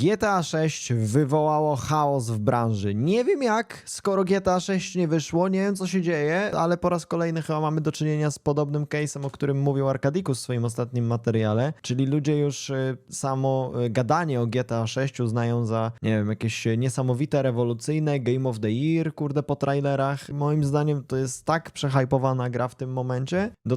GTA 6 wywołało chaos w branży. Nie wiem jak, skoro GTA 6 nie wyszło, nie wiem co się dzieje, ale po raz kolejny chyba mamy do czynienia z podobnym case'em, o którym mówił Arkadikus w swoim ostatnim materiale, czyli ludzie już y, samo y, gadanie o GTA 6 uznają za, nie wiem, jakieś niesamowite, rewolucyjne Game of the Year, kurde, po trailerach. Moim zdaniem to jest tak przehypowana gra w tym momencie, do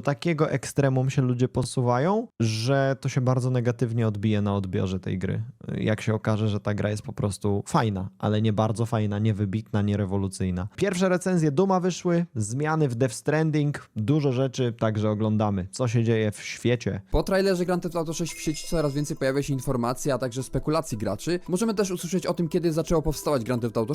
takiego ekstremum się ludzie posuwają, że to się bardzo negatywnie odbije na odbiorze tej gry. Jak się okaże, że ta gra jest po prostu fajna, ale nie bardzo fajna, nie wybitna, nie rewolucyjna. Pierwsze recenzje Duma wyszły, zmiany w Death Stranding, dużo rzeczy, także oglądamy, co się dzieje w świecie. Po trailerze Grand Theft Auto 6 w sieci coraz więcej pojawia się informacji, a także spekulacji graczy. Możemy też usłyszeć o tym, kiedy zaczęło powstawać Grand Theft Auto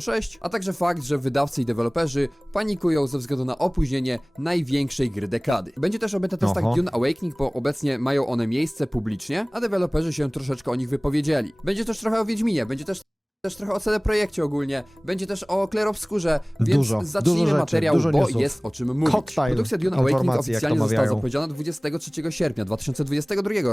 6, a także fakt, że wydawcy i deweloperzy panikują ze względu na opóźnienie największej gry dekady. Będzie też o beta testach Oho. Dune Awakening, bo obecnie mają one miejsce publicznie, a deweloperzy się troszeczkę o nich wypowiedzieli. Będzie też trochę o Wiedźminie, będzie też też trochę o CD Projekcie ogólnie, będzie też o Claire Obscurze, więc Dużo, zacznijmy dużo rzeczy, materiał, dużo bo newsów. jest o czym mówić. Cocktail Produkcja Dune Awakening oficjalnie została zapowiedziana 23 sierpnia 2022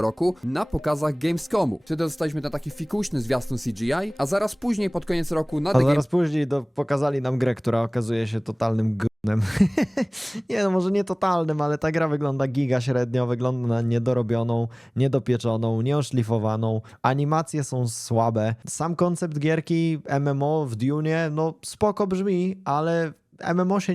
roku na pokazach Gamescomu. Wtedy dostaliśmy ten taki fikuśny zwiastun CGI, a zaraz później pod koniec roku na A The Game zaraz później do, pokazali nam grę, która okazuje się totalnym. nie no, może nie totalnym, ale ta gra wygląda giga średnio, wygląda na niedorobioną, niedopieczoną, nieoszlifowaną. Animacje są słabe. Sam koncept gierki MMO w Dune, no spoko brzmi, ale MMO się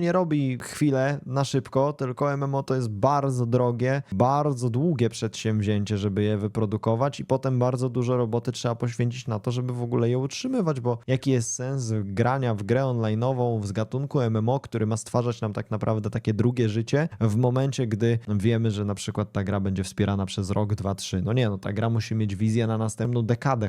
nie robi chwilę na szybko, tylko MMO to jest bardzo drogie, bardzo długie przedsięwzięcie, żeby je wyprodukować i potem bardzo dużo roboty trzeba poświęcić na to, żeby w ogóle je utrzymywać, bo jaki jest sens grania w grę online'ową z gatunku MMO, który ma stwarzać nam tak naprawdę takie drugie życie w momencie, gdy wiemy, że na przykład ta gra będzie wspierana przez rok, dwa, trzy. No nie, no ta gra musi mieć wizję na następną dekadę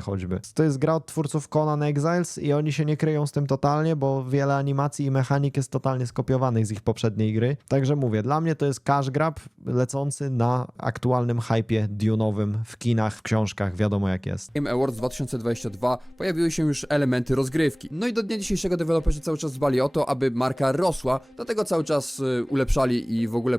choćby. To jest gra od twórców Conan Exiles i oni się nie kryją z tym totalnie, bo wiele animacji i mechanik jest totalnie skopiowanych z ich poprzedniej gry. Także mówię, dla mnie to jest cash grab lecący na aktualnym hypie Dune'owym w kinach, w książkach, wiadomo jak jest. Game Awards 2022 pojawiły się już elementy rozgrywki. No i do dnia dzisiejszego deweloperzy cały czas dbali o to, aby marka rosła, dlatego cały czas y, ulepszali i w ogóle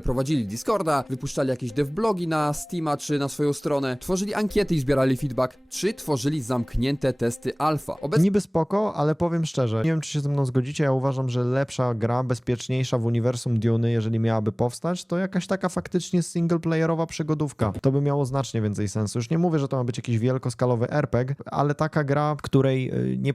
prowadzili Discorda, wypuszczali jakieś devblogi na Steama czy na swoją stronę, tworzyli ankiety i zbierali feedback, czy tworzyli zamknięte testy alfa. Obecnie Niby spoko, ale powiem szczerze, nie wiem czy się ze mną zgodzicie, ja uważam, że lepsza gra, bezpieczniejsza w uniwersum Duny, jeżeli miałaby powstać, to jakaś taka faktycznie singleplayerowa przygodówka. To by miało znacznie więcej sensu. Już nie mówię, że to ma być jakiś wielkoskalowy RPG, ale taka gra, w której y, nie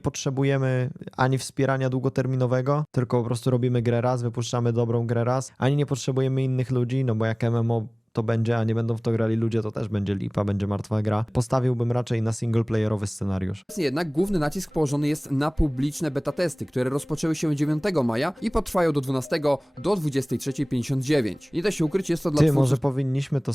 potrzebujemy ani wspierania długoterminowego, tylko po prostu robimy grę raz, wypuszczamy dobrą grę raz, ani nie potrzebujemy innych ludzi, no bo jak MMO to będzie, a nie będą w to grali ludzie, to też będzie lipa, będzie martwa gra. Postawiłbym raczej na singleplayerowy scenariusz. jednak główny nacisk położony jest na publiczne beta testy, które rozpoczęły się 9 maja i potrwają do 12 do 23.59. Nie da się ukryć, jest to dla Ty, twórców może powinniśmy to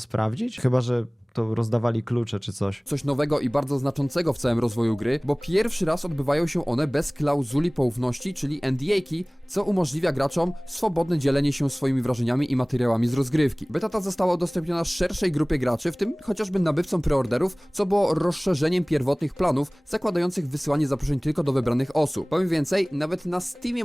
sprawdzić? Chyba, że to rozdawali klucze czy coś. coś nowego i bardzo znaczącego w całym rozwoju gry, bo pierwszy raz odbywają się one bez klauzuli poufności, czyli NDA-ki, co umożliwia graczom swobodne dzielenie się swoimi wrażeniami i materiałami z rozgrywki. Beta ta została udostępniona szerszej grupie graczy, w tym chociażby nabywcom preorderów, co było rozszerzeniem pierwotnych planów, zakładających wysyłanie zaproszeń tylko do wybranych osób. Powiem więcej, nawet na Steamie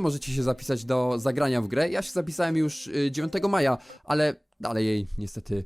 możecie się zapisać do zagrania w grę. Ja się zapisałem już y, 9 maja, ale dalej jej niestety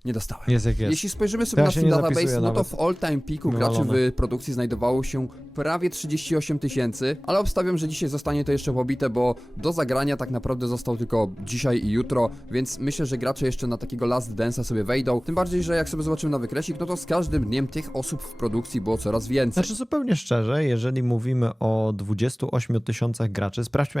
nie dostałem. Jest jak jest. Jeśli spojrzymy sobie Ja na Steam Database, no to w all-time peaku graczy Wywalone. w produkcji znajdowało się prawie 38 tysięcy, ale obstawiam, że dzisiaj zostanie to jeszcze pobite, bo do zagrania tak naprawdę został tylko dzisiaj i jutro, więc myślę, że gracze jeszcze na takiego Last Dance'a sobie wejdą. Tym bardziej, że jak sobie zobaczymy na wykresik, no to z każdym dniem tych osób w produkcji było coraz więcej. Znaczy zupełnie szczerze, jeżeli mówimy o 28 tysiącach graczy, sprawdźmy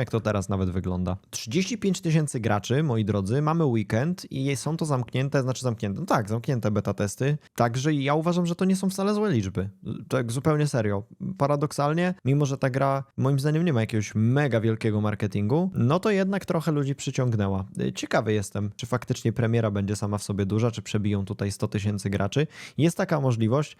jak to teraz nawet wygląda. 35 tysięcy graczy, moi drodzy, mamy weekend i są to zamknięte, znaczy zamknięte, no tak, zamknięte beta testy, także ja uważam, że to nie są wcale złe liczby. Tak zupełnie serio. Paradoksalnie, mimo że ta gra moim zdaniem nie ma jakiegoś mega wielkiego marketingu, no to jednak trochę ludzi przyciągnęła. Ciekawy jestem, czy faktycznie premiera będzie sama w sobie duża, czy przebiją tutaj 100 tysięcy graczy. Jest taka możliwość,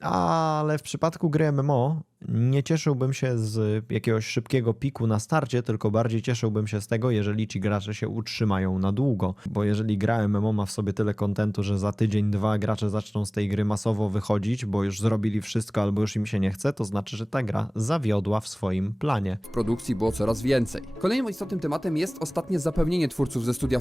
ale w przypadku gry MMO nie cieszyłbym się z jakiegoś szybkiego piku na starcie, tylko bardziej cieszyłbym się z tego, jeżeli ci gracze się utrzymają na długo. Bo jeżeli gra MMO ma w sobie tyle kontentu, że za tydzień, dwa gracze zaczną z tej gry masowo wychodzić, bo już zrobili wszystko albo już im się nie chce, to znaczy, że ta gra zawiodła w swoim planie. w produkcji było coraz więcej. Kolejnym istotnym tematem jest ostatnie zapewnienie twórców ze studia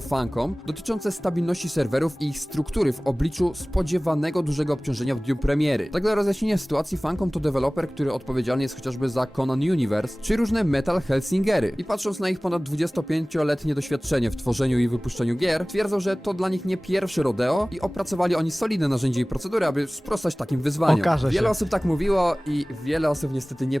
Funcom dotyczące stabilności serwerów i ich struktury w obliczu spodziewanego dużego obciążenia w dniu premiery. Tak dla rozjaśnienia sytuacji, Funcom to deweloper, który odpowiedzialny jest chociażby za Conan Universe czy różne Metal Helsingery. I patrząc na ich ponad 25-letnie doświadczenie w tworzeniu i wypuszczeniu gier, twierdzą, że to dla nich nie pierwszy rodeo i opracowali oni solidne narzędzie i procedury, aby sprostać takim wyzwaniom. Okaże Wiele się. osób tak mówiło i wiele osób niestety nie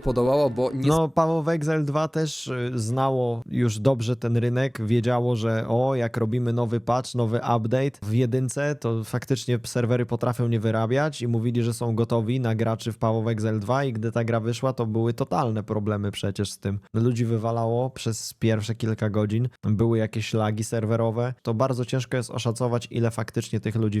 podołało, bo nie No, Paweł Wexel 2 też y, znało już dobrze ten rynek, wiedziało, że o, jak robimy nowy patch, nowy update w jedynce, to faktycznie serwery potrafią nie wyrabiać i mówili, że są gotowi na graczy w Paweł Wexel 2 i gdy ta gra wyszła, to były totalne problemy przecież z tym. Ludzi wywalało przez pierwsze kilka godzin, były jakieś lagi serwerowe, to bardzo ciężko jest oszacować, ile faktycznie tych ludzi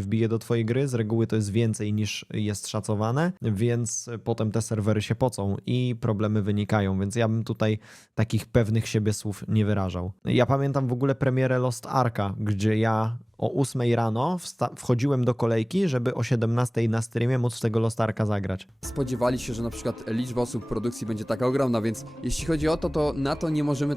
wbije do twojej gry, z reguły to jest więcej niż jest szacowane, więc potem te serwery się pocą i problemy wynikają, więc ja bym tutaj takich pewnych siebie słów nie wyrażał. Ja pamiętam w ogóle premierę Lost Arka, gdzie ja o 8 rano wchodziłem do kolejki, żeby o 17 na streamie móc tego Lost Arka zagrać. spodziewali się, że na przykład liczba osób w produkcji będzie taka ogromna, więc jeśli chodzi o to, to na to nie możemy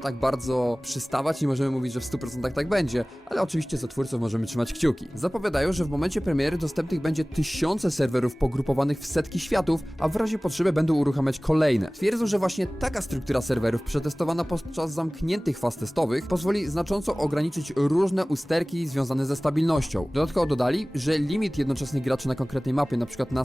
tak bardzo przystawać, nie możemy mówić, że w 100% tak będzie, ale oczywiście za twórców możemy trzymać kciuki. Zapowiadają, że w momencie premiery dostępnych będzie tysiące serwerów pogrupowanych w setki światów, a w razie potrzeby będą uruchamiać kolejne. Twierdzą, że właśnie taka struktura serwerów przetestowana podczas zamkniętych faz testowych pozwoli znacząco ograniczyć różne usterki związane ze stabilnością. Dodatkowo dodali, że limit jednoczesnych graczy na konkretnej mapie, np. na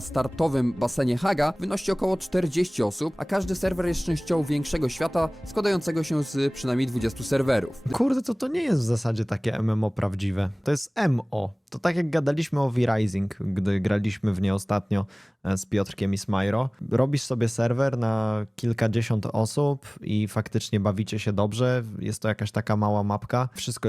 startowym basenie Haga, wynosi około 40 osób, a każdy serwer jest częścią większego świata składającego się z przynajmniej 20 serwerów. Kurde, to to nie jest w zasadzie takie MMO prawdziwe. To jest MO. To tak jak gadaliśmy o V-Rising, gdy graliśmy w nie ostatnio e, z Piotrkiem i Smajro. Robisz sobie serwer na kilkadziesiąt osób i faktycznie bawicie się dobrze. Jest to jakaś taka mała mapka. Wszystko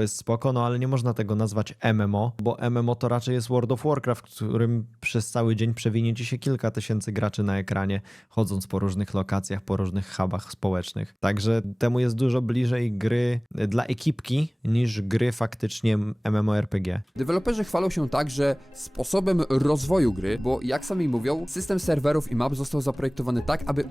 jest spoko, no ale nie można tego nazwać MMO, bo MMO to raczej jest World of Warcraft, w którym przez cały dzień przewinie ci się kilka tysięcy graczy na ekranie, chodząc po różnych lokacjach, po różnych hubach społecznych. Także temu jest dużo bliżej gry dla ekipki niż gry faktycznie MMORPG. Deweloperzy chwalą się także sposobem rozwoju gry, bo jak sami mówią, system serwerów i map został zaprojektowany tak, aby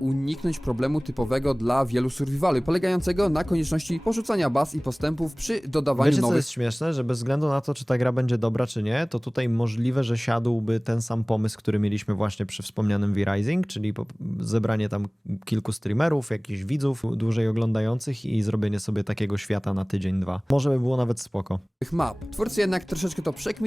uniknąć problemu typowego dla wielu survivaly, polegającego na konieczności porzucania baz i postępów przy dodawaniu Wiecie, co nowych jest śmieszne? Że bez względu na to, czy ta gra będzie dobra, czy nie, to tutaj możliwe, że siadłby ten sam pomysł, który mieliśmy właśnie przy wspomnianym V-Rising, czyli zebranie tam kilku streamerów, jakichś widzów dłużej oglądających i zrobienie sobie takiego świata na tydzień, dwa. Może by było nawet spoko. map. Twórcy jednak troszeczkę to przekminili,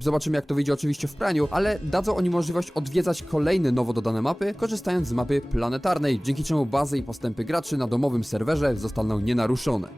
zobaczymy jak to wyjdzie oczywiście w praniu, ale dadzą oni możliwość odwiedzać kolejne nowo dodane mapy, korzystając z mapy planetarnej, dzięki czemu bazy i postępy graczy na domowym serwerze zostaną nienaruszone.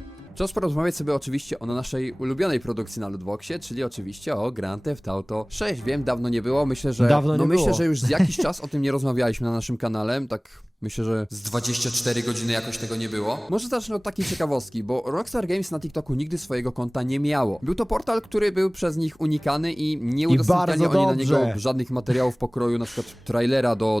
Czas porozmawiać sobie oczywiście o naszej ulubionej produkcji na Lootboxie, czyli oczywiście o Grand Theft Auto 6. Wiem, dawno nie było, myślę, że Dawno no nie myślę, było. że już z jakiś czas o tym nie rozmawialiśmy na naszym kanale, tak myślę, że z 24 godziny jakoś tego nie było. Może zacznę od takiej ciekawostki, bo Rockstar Games na TikToku nigdy swojego konta nie miało. Był to portal, który był przez nich unikany i nie udostępniali bardzo oni na niego dobrze. żadnych materiałów pokroju, na przykład trailera do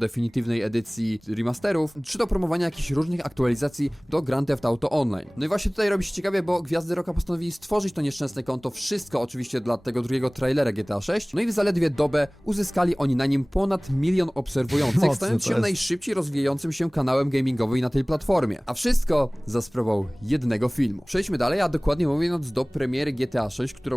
definitywnej edycji remasterów, czy do promowania jakichś różnych aktualizacji do Grand Theft Auto Online. No i właśnie tutaj robi się ciekawie, bo Gwiazdy Roka postanowili stworzyć to nieszczęsne konto, wszystko oczywiście dla tego drugiego trailera GTA 6, no i w zaledwie dobę uzyskali oni na nim ponad milion obserwujących, stając to się jest. najszybciej rozwijającym się kanałem gamingowym na tej platformie. A wszystko za sprawą jednego filmu. Przejdźmy dalej, a dokładnie mówiąc do premiery GTA 6, która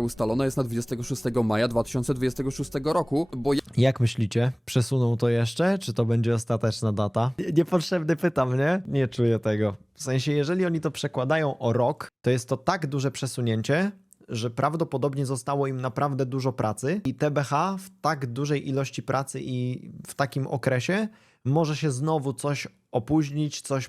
ustalona jest na 26 maja 2026 roku, bo Jak myślicie? Przesuną to jeszcze? Czy to będzie ostateczna data? Niepotrzebny pytam, nie? Nie czuję tego. W sensie, jeżeli oni to przekładają o rok, to jest to tak duże przesunięcie, że prawdopodobnie zostało im naprawdę dużo pracy i TBH w tak dużej ilości pracy i w takim okresie może się znowu coś opóźnić, coś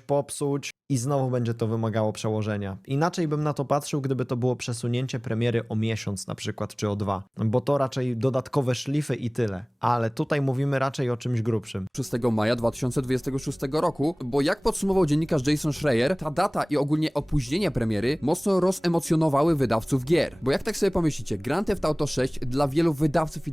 popsuć i znowu będzie to wymagało przełożenia. Inaczej bym na to patrzył, gdyby to było przesunięcie premiery o miesiąc na przykład, czy o dwa, bo to raczej dodatkowe szlify i tyle. Ale tutaj mówimy raczej o czymś grubszym. 6 maja 2026 roku, bo jak podsumował dziennikarz Jason Schreier, ta data i ogólnie opóźnienie premiery mocno rozemocjonowały wydawców gier. Bo jak tak sobie pomyślicie, Grand Theft Auto 6 dla wielu wydawców i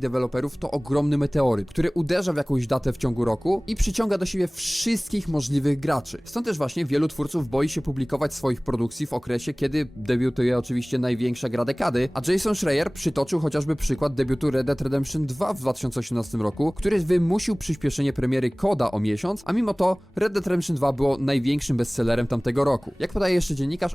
deweloperów to ogromny meteoryt, który uderza w jakąś datę w ciągu roku i przyciąga do siebie wszystkich możliwych graczy. Stąd też właśnie wielu twórców twórców boi się publikować swoich produkcji w okresie, kiedy debiutuje oczywiście największa gra dekady, a Jason Schreier przytoczył chociażby przykład debiutu Red Dead Redemption 2 w 2018 roku, który wymusił przyspieszenie premiery koda o miesiąc, a mimo to Red Dead Redemption 2 było największym bestsellerem tamtego roku. Jak podaje jeszcze dziennikarz,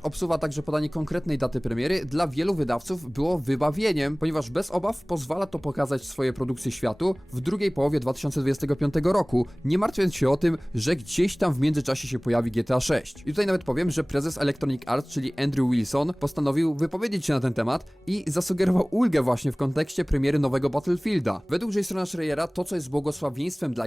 obsuwa także podanie konkretnej daty premiery dla wielu wydawców było wybawieniem, ponieważ bez obaw pozwala to pokazać swoje produkcje światu w drugiej połowie 2025 roku, nie martwiąc się o tym, że gdzieś tam w międzyczasie się pojawi GTA 6. I tutaj nawet powiem, że prezes Electronic Arts, czyli Andrew Wilson, postanowił wypowiedzieć się na ten temat i zasugerował ulgę właśnie w kontekście premiery nowego Battlefielda. Według Jasona Schreiera to, co jest błogosławieństwem dla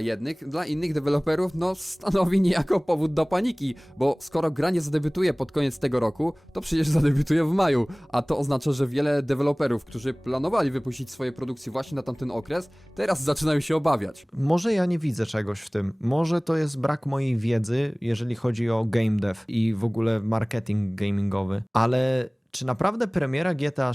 jednych, dla innych deweloperów, no stanowi niejako powód do paniki, bo skoro gra nie zadebiutuje pod koniec tego roku, to przecież zadebiutuje w maju, a to oznacza, że wiele deweloperów, którzy planowali wypuścić swoje produkcje właśnie na tamten okres, teraz zaczynają się obawiać. Może ja nie widzę czegoś w tym. Może to jest brak mojej wiedzy, jeżeli chodzi o game dev i w ogóle marketing gamingowy. Ale czy naprawdę premiera GTA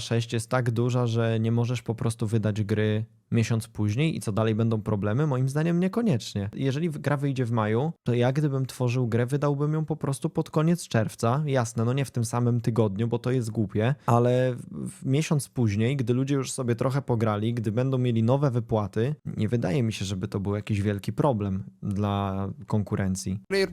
6 jest tak duża, że nie możesz po prostu wydać gry miesiąc później i co dalej będą problemy? Moim zdaniem niekoniecznie. Jeżeli gra wyjdzie w maju, to ja gdybym tworzył grę, wydałbym ją po prostu pod koniec czerwca. Jasne, no nie w tym samym tygodniu, bo to jest głupie, ale miesiąc później, gdy ludzie już sobie trochę pograli, gdy będą mieli nowe wypłaty, nie wydaje mi się, żeby to był jakiś wielki problem dla konkurencji. Schreier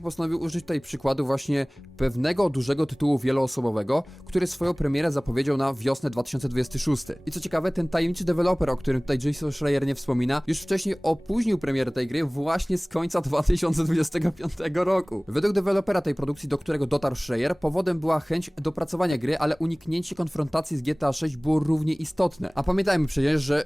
postanowił użyć tutaj przykładu właśnie pewnego dużego tytułu wieloosobowego, który swoją premierę zapowiedział na wiosnę 2026. I co ciekawe, ten tajemniczy deweloper, o którym tutaj Jason Schreier nie wspomina, już wcześniej opóźnił premierę tej gry właśnie z końca 2025 roku. Według dewelopera tej produkcji, do którego dotarł Schreier, powodem była chęć dopracowania gry, ale uniknięcie konfrontacji z GTA 6 było równie istotne. A pamiętajmy przecież, że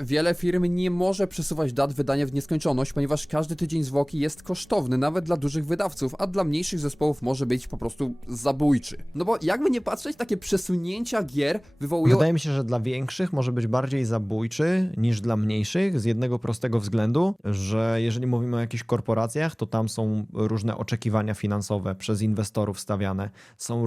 wiele firm nie może przesuwać dat wydania w nieskończoność, ponieważ każdy tydzień zwłoki jest kosztowny, nawet dla dużych wydawców, a dla mniejszych zespołów może być po prostu zabójczy. No bo jakby nie patrzeć, takie przesunięcia gier wywołują Wydaje mi się, że dla większych może być bardziej zabójczy niż dla mniejszych z jednego prostego względu, że jeżeli mówimy o jakichś korporacjach, to tam są różne oczekiwania finansowe przez inwestorów stawiane, są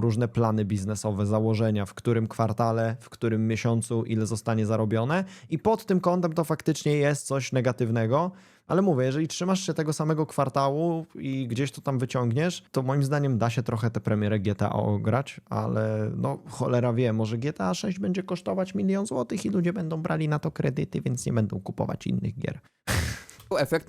różne plany biznesowe, założenia, w którym kwartale, w którym miesiącu, ile zostanie zarobione i pod tym kątem to faktycznie jest coś negatywnego. Ale mówię, jeżeli trzymasz się tego samego kwartału i gdzieś to tam wyciągniesz, to moim zdaniem da się trochę tę premierę GTA ograć, ale no cholera wie, może GTA 6 będzie kosztować milion złotych i ludzie będą brali na to kredyty, więc nie będą kupować innych gier. efekt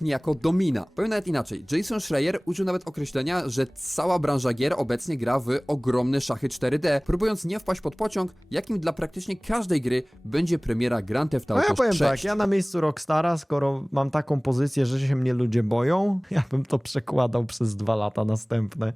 niejako domina. Powiem nawet inaczej. Jason Schreier użył nawet określenia, że cała branża gier obecnie gra w ogromne szachy 4D, próbując nie wpaść pod pociąg, jakim dla praktycznie każdej gry będzie premiera Grand Theft No Auto ja powiem 6. tak, ja na miejscu Rockstara, skoro mam taką pozycję, że się mnie ludzie boją, ja bym to przekładał przez dwa lata następne.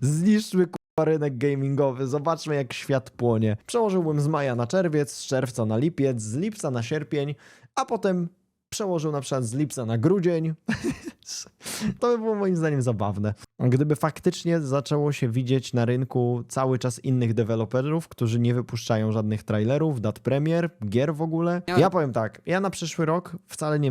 Zniszczmy rynek gamingowy, zobaczmy jak świat płonie. Przełożyłbym z maja na czerwiec, z czerwca na lipiec, z lipca na sierpień, a potem przełożył na przykład z lipca na grudzień. To by było moim zdaniem zabawne. Gdyby faktycznie zaczęło się widzieć na rynku cały czas innych deweloperów, którzy nie wypuszczają żadnych trailerów, dat premier, gier w ogóle. Ja- powiem tak, ja na przyszły rok wcale nie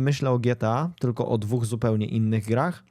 myślę o GTA, tylko o dwóch zupełnie innych grach.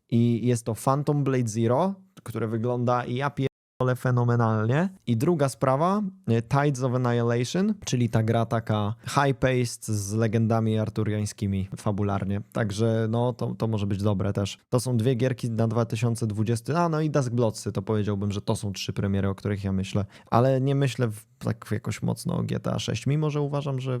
I jest to Phantom Blade Zero, które wygląda ja ale fenomenalnie. I druga sprawa, e, Tides of Annihilation, czyli ta gra taka high-paced z legendami arturiańskimi fabularnie. Także no, to, to może być dobre też. To są dwie gierki na 2020, a no i Dusk Blotsy, to powiedziałbym, że to są trzy premiery, o których ja myślę. Ale nie myślę w, tak jakoś mocno o GTA 6, mimo że uważam, że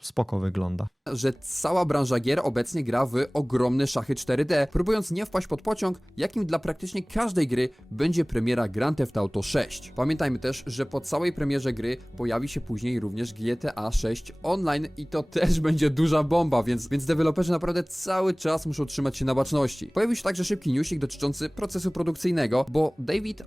spoko wygląda. że cała branża gier obecnie gra w ogromne szachy 4D, próbując nie wpaść pod pociąg, jakim dla praktycznie każdej gry będzie premiera Grand Theft Auto 6. Pamiętajmy też, że po całej premierze gry pojawi się później również GTA 6 Online i to też będzie duża bomba, więc, więc deweloperzy naprawdę cały czas muszą trzymać się na baczności. Pojawił się także szybki newsik dotyczący procesu produkcyjnego, bo David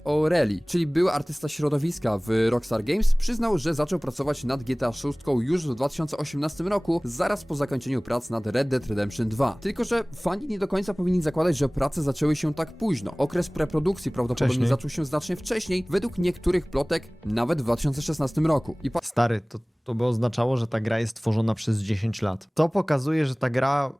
O'Reilly, czyli były artysta środowiska w Rockstar Games, przyznał, że zaczął pracować nad GTA 6 już w 2018 roku, zaraz po zakończeniu prac nad Red Dead Redemption 2. Tylko, że fani nie do końca powinni zakładać, że prace zaczęły się tak późno. Okres preprodukcji prawdopodobnie Wcześniej. zaczął się znacznie wcześniej, według niektórych plotek nawet w 2016 roku. I Stary, to, to by oznaczało, że ta gra jest tworzona przez 10 lat. To pokazuje, że ta gra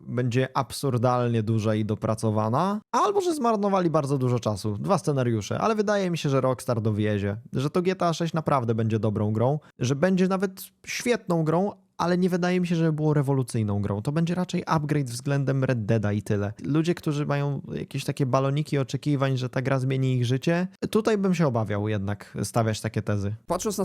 będzie absurdalnie duża i dopracowana, albo że zmarnowali bardzo dużo czasu. Dwa scenariusze, ale wydaje mi się, że Rockstar dowiezie, że to GTA 6 naprawdę będzie dobrą grą, że będzie nawet świetną grą, ale nie wydaje mi się, żeby było rewolucyjną grą. To będzie raczej upgrade względem Red Deada i tyle. Ludzie, którzy mają jakieś takie baloniki oczekiwań, że ta gra zmieni ich życie, tutaj bym się obawiał jednak stawiać takie tezy. Patrząc na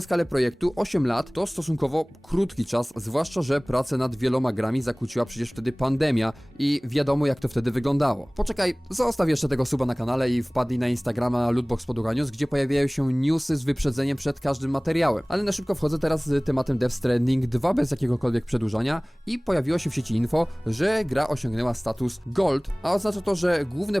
skalę projektu, 8 lat to stosunkowo krótki czas, zwłaszcza, że pracę nad wieloma grami zakłóciła przecież wtedy pandemia i wiadomo jak to wtedy wyglądało. Poczekaj, zostaw jeszcze tego suba na kanale i wpadnij na Instagrama Lootbox Podługa News, gdzie pojawiają się newsy z wyprzedzeniem przed każdym materiałem. Ale na szybko wchodzę teraz z tematem Death Stranding 2 bez jakiegokolwiek przedłużania i pojawiło się w sieci info, że gra osiągnęła status Gold, a oznacza to, że główne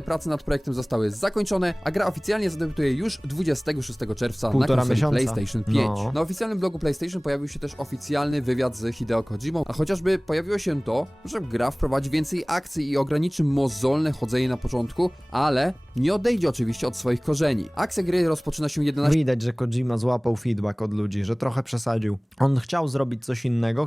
prace nad projektem zostały zakończone, a gra oficjalnie zadebiutuje już 26 czerwca na Półtora konsoli miesiąca. PlayStation 5. No. Na oficjalnym blogu PlayStation pojawił się też oficjalny wywiad z Hideo Kojimą, a chociażby pojawiło się to, że gra wprowadzi więcej akcji i ograniczy mozolne chodzenie na początku, ale nie odejdzie oczywiście od swoich korzeni. Akcja gry rozpoczyna się 11 Widać, że Kojima złapał feedback od ludzi, że trochę przesadził. On chciał zrobić coś innego,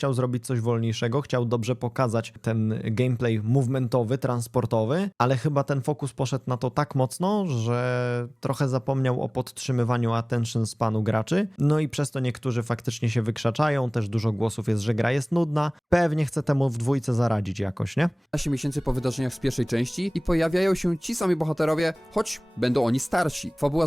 chciał zrobić coś wolniejszego, chciał dobrze pokazać ten gameplay movementowy, transportowy, ale chyba ten fokus poszedł na to tak mocno, że trochę zapomniał o podtrzymywaniu attention spanu graczy. No i przez to niektórzy faktycznie się wykrzaczają, też dużo głosów jest, że gra jest nudna. Pewnie chce temu w dwójce zaradzić jakoś, nie? 15 miesięcy po wydarzeniach z pierwszej części i pojawiają się ci sami bohaterowie, choć będą oni starsi. Fabuła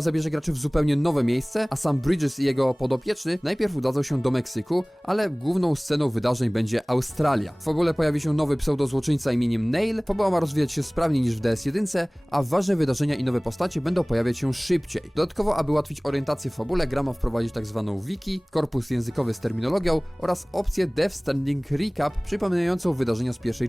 zabierze graczy w zupełnie nowe miejsce, a sam Bridges i jego podopieczny najpierw udadzą się do Meksyku, ale główną sceną wydarzeń będzie Australia. W fabule pojawi się nowy pseudozłoczyńca imieniem Nail, fabuła ma rozwijać się sprawniej niż w DS1, a ważne wydarzenia i nowe postacie będą pojawiać się szybciej. Dodatkowo, aby ułatwić orientację w fabule, gra ma wprowadzić tak zwaną wiki, korpus językowy z terminologią oraz opcję Death Standing Recap przypominającą wydarzenia z pierwszej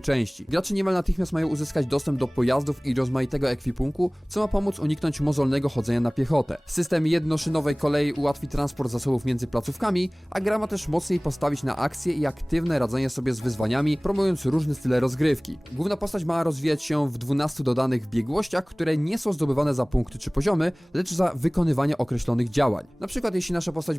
części. Gracze niemal natychmiast mają uzyskać dostęp do pojazdów i rozmaitego ekwipunku, co ma pomóc uniknąć mozolnego chodzenia na piechotę. System jednoszynowej kolei ułatwi transport zasobów między placówkami, a gra ma też mocniej postawić na akcję i aktywne radzenie sobie z wyzwaniami, promując różne style rozgrywki. Główna postać ma rozwijać się w 12 dodanych biegłościach, które nie są zdobywane za punkty czy poziomy, lecz za wykonywanie określonych działań. Na przykład jeśli nasza postać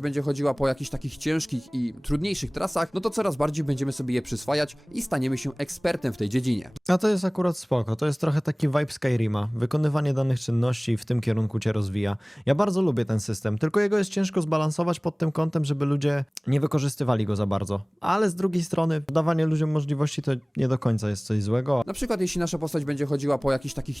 będzie chodziła po jakichś takich ciężkich i trudniejszych trasach, no to coraz bardziej będziemy sobie je przyswajać i staniemy się ekspertem w tej dziedzinie. A to jest akurat spoko. To jest trochę taki vibe Skyrima. Wykonywanie danych czynności w tym kierunku cię rozwija. Ja bardzo lubię ten system, tylko jego jest ciężko zbalansować pod tym kątem, żeby ludzie nie wykorzystywali go za bardzo. Ale z drugiej strony, dawanie ludziom możliwości to nie do końca jest coś złego. Na przykład jeśli nasza postać będzie chodziła po jakichś takich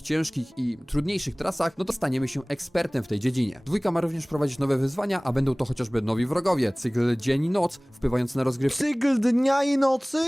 ciężkich i trudniejszych trasach, no to staniemy się ekspertem w tej dziedzinie. Dwójka ma również prowadzić nowe wyzwania, a będą to chociażby nowi wrogowie, cykl dzień i noc, wpływający na rozgrywkę, Cykl dnia i nocy?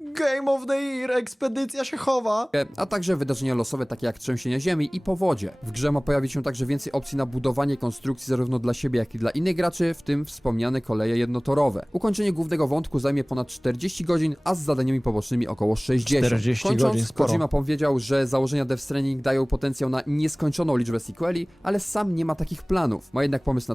Game of the Year, ekspedycja się chowa. a także wydarzenia losowe takie jak trzęsienia ziemi i powodzie. W grze ma pojawić się także więcej opcji na budowanie konstrukcji zarówno dla siebie, jak i dla innych graczy, w tym wspomniane koleje jednotorowe. Ukończenie głównego wątku zajmie ponad 40 godzin, a z zadaniami pobocznymi około 60. 40 Kończąc, godzin, sporo. Kojima powiedział, że założenia Death Stranding dają potencjał na nieskończoną liczbę sequeli, ale sam nie ma takich planów. Ma jednak pomysł na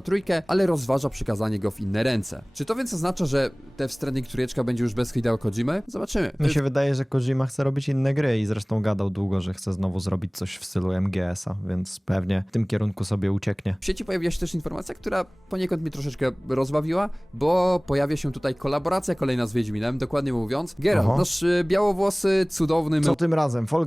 trójkę, ale rozważa przekazanie go w inne ręce. Czy to więc oznacza, że Death Stranding trójeczka będzie już bez Hideo Kojimy? Zobaczymy. Mi się wydaje, że Kojima chce robić inne gry i zresztą gadał długo, że chce znowu zrobić coś w stylu MGS-a, więc pewnie w tym kierunku sobie ucieknie. W sieci pojawiła się też informacja, która poniekąd mnie troszeczkę rozbawiła, bo pojawia się tutaj kolaboracja kolejna z Wiedźminem, dokładnie mówiąc. Geralt, Oho. nasz y, białowłosy, cudowny Co tym razem? Fall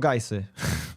Guysy.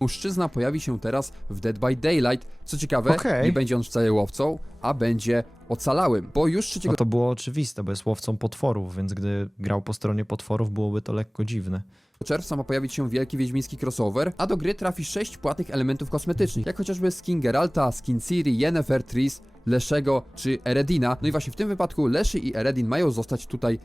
mężczyzna pojawi się teraz w Dead by Daylight. Co ciekawe, Okej. nie będzie on wcale łowcą, a będzie ocalałym, bo już 3 No to było oczywiste, bo jest łowcą potworów, więc gdy grał po stronie potworów, byłoby to lekko dziwne. czerwca ma pojawić się wielki wiedźmiński crossover, a do gry trafi 6 płatnych elementów kosmetycznych, jak chociażby skin Geralta, skin Ciri, Yennefer, Tris, Leszego czy Eredina. No i właśnie w tym wypadku Leszy i Eredin mają zostać tutaj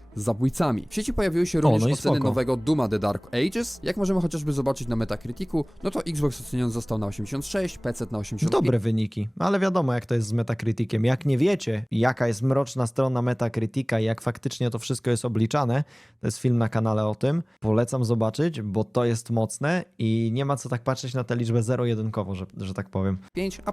zabójcami. W sieci pojawiły się również no i oceny spoko. nowego Duma The Dark Ages. Jak możemy chociażby zobaczyć na Metacriticu, no to Xbox oceniony został na 86, PC na 85. Dobre wyniki, ale wiadomo jak to jest z Metacriticiem. Jak nie wiecie, jaka jest mroczna strona Metacritica i jak faktycznie to wszystko jest obliczane, to jest film na kanale o tym. Polecam zobaczyć, bo to jest mocne i nie ma co tak patrzeć na tę liczbę zero-jedynkowo, że, że tak powiem. 5, a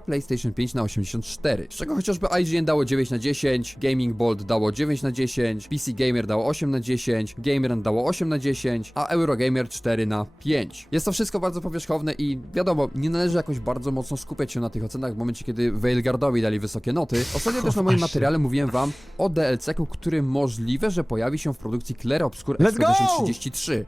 PlayStation 5 na 84. Z czego chociażby IGN dało 9 na 10, Gaming Bolt dało 9 na 10, PC Gamer dało 8 na 10, Gamerant dało 8 na 10, a Eurogamer 4 na 5. Jest to wszystko bardzo powierzchowne i wiadomo, nie należy jakoś bardzo mocno skupiać się na tych ocenach w momencie, kiedy Veilguardowi dali wysokie noty. Ostatnio też na moim materiale mówiłem wam o DLC-ku, który możliwe, że pojawi się w produkcji Claire Obscure Expedition go! 33.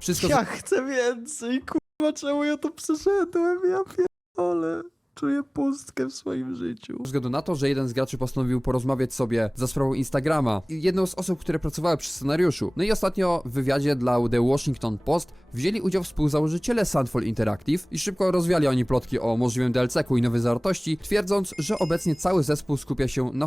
Wszystko Ja chcę więcej, kurwa, czemu ja tu przyszedłem, ja pierdolę. Czuję pustkę w swoim życiu. Ze względu na to, że jeden z graczy postanowił porozmawiać sobie za sprawą Instagrama i jedną z osób, które pracowały przy scenariuszu. No i ostatnio w wywiadzie dla The Washington Post wzięli udział współzałożyciele Sandfall Interactive i szybko rozwiali oni plotki o możliwym DLC-ku i nowej zawartości, twierdząc, że obecnie cały zespół skupia się na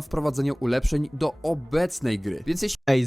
wprowadzeniu ulepszeń do obecnej gry. Więc jeśli Ej,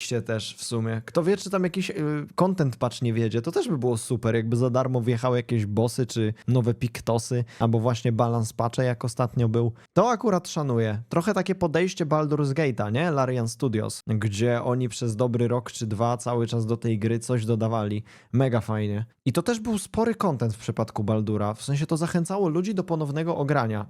zajebiście też w sumie. Kto wie, czy tam jakiś y, content patch nie wiedzie, to też by było super, jakby za darmo wjechały jakieś bossy, czy nowe piktosy, albo właśnie balance patche, jak ostatnio był. To akurat szanuję. Trochę takie podejście Baldur's Gate'a, nie? Larian Studios, gdzie oni przez dobry rok czy dwa cały czas do tej gry coś dodawali. Mega fajnie. I to też był spory content w przypadku Baldura, w sensie to zachęcało ludzi do ponownego ogrania.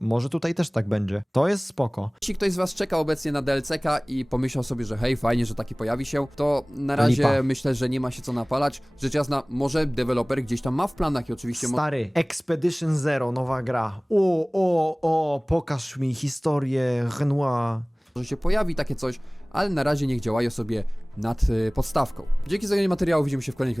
Może tutaj też tak będzie. To jest spoko. Jeśli ktoś z Was czeka obecnie na DLC-ka i pomyślał sobie, że hej, fajnie, że taki pojawi się, to na razie Lipa. myślę, że nie ma się co napalać. Rzecz jasna, może deweloper gdzieś tam ma w planach i oczywiście mo- Stary, Expedition Zero, nowa gra. O, o, o, pokaż mi historię Renoir. może się pojawi takie coś, ale na razie niech działają sobie nad y, podstawką. Dzięki za oglądanie materiału, widzimy się w kolejnych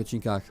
odcinkach.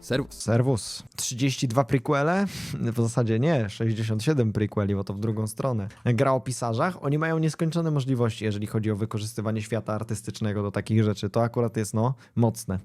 Serwus. Serwus. 32 prequele? W zasadzie nie, 67 prequeli, bo to w drugą stronę. Gra o pisarzach, oni mają nieskończone możliwości, jeżeli chodzi o wykorzystywanie świata artystycznego do takich rzeczy. To akurat jest, no, mocne.